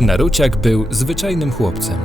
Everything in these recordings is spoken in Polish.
Naruciak był zwyczajnym chłopcem.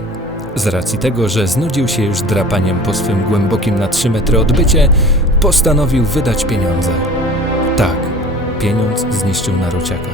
Z racji tego, że znudził się już drapaniem po swym głębokim na 3 metry odbycie, postanowił wydać pieniądze. Tak, pieniądz zniszczył Naruciaka.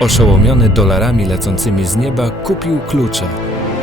Oszołomiony dolarami lecącymi z nieba, kupił klucze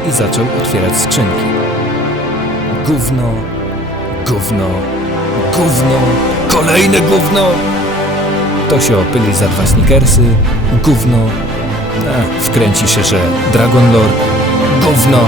i zaczął otwierać skrzynki. Gówno, gówno, gówno, kolejne gówno! To się opyli za dwa snickersy, gówno, wkręci się, że Dragon Lord, gówno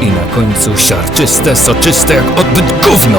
i na końcu siarczyste, soczyste jak odbyt gówno!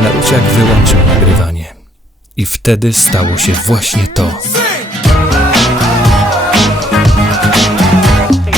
Naruciak wyłączył nagrywanie. I wtedy stało się właśnie to.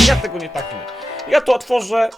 Ja tego nie taknę. Ja to otworzę,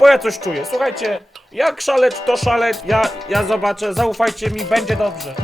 bo ja coś czuję. Słuchajcie, jak szaleć, to szaleć. Ja, ja zobaczę, zaufajcie mi, będzie dobrze.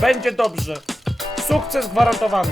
Będzie dobrze. Sukces gwarantowany.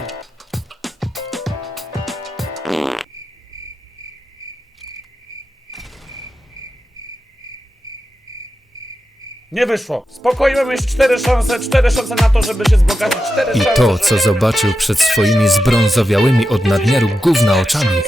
Nie wyszło. Spokojnie, mamy jeszcze cztery szanse, cztery szanse na to, żeby się wzbogacić. Cztery I szanse. to, co zobaczył przed swoimi zbrązowiałymi od nadmiaru gówna oczami,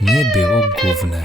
nie było gównem.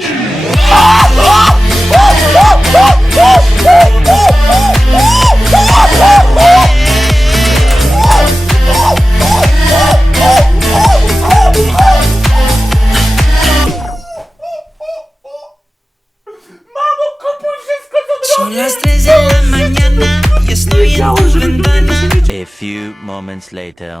Son las 3 de la mañana y estoy en tu ventana. A few moments later.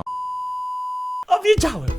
A wiedziałem!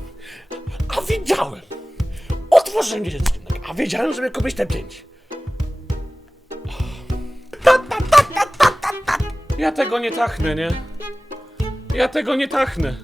A wiedziałem! Otworzyłem 10 skrzynek, a wiedziałem, żeby kupić te 5. Ja tego nie tachnę, nie? Ja tego nie tachnę.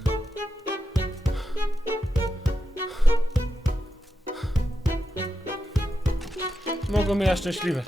Mogą mnie ja szczęśliwe.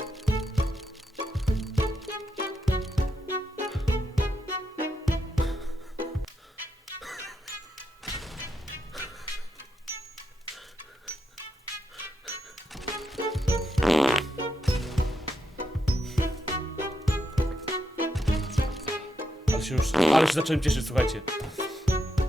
Ale się już, ale się zacząłem cieszyć, słuchajcie.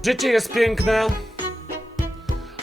Życie jest piękne.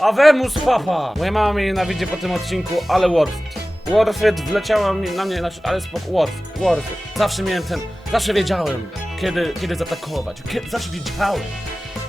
A Wemus papa! Moja mama mnie nienawidzi po tym odcinku, ale worth it. Worth it wleciała mi, na mnie, znaczy, ale spoko, worth it, worth it. Zawsze miałem ten, zawsze wiedziałem, kiedy, kiedy zaatakować. Kiedy, zawsze wiedziałem,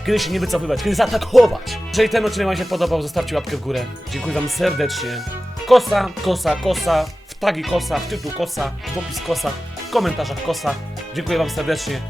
kiedy się nie wycofywać, kiedy zaatakować. Jeżeli ten odcinek wam się podobał, zostawcie łapkę w górę. Dziękuję wam serdecznie. Kosa, kosa, kosa, w tagi kosa, w tytuł kosa, w opis kosa, w komentarzach kosa. Dziękuję wam serdecznie.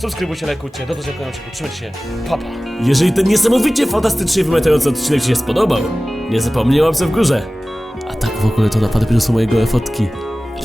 Subskrybujcie, lajkujcie, do zobaczenia. Trzymajcie się, papa. Jeżeli ten niesamowicie fantastycznie wymiotujący odcinek Ci się spodobał, nie zapomnij o łapce w górze. A tak w ogóle to napady do mojego fotki.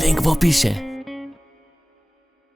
Link w opisie.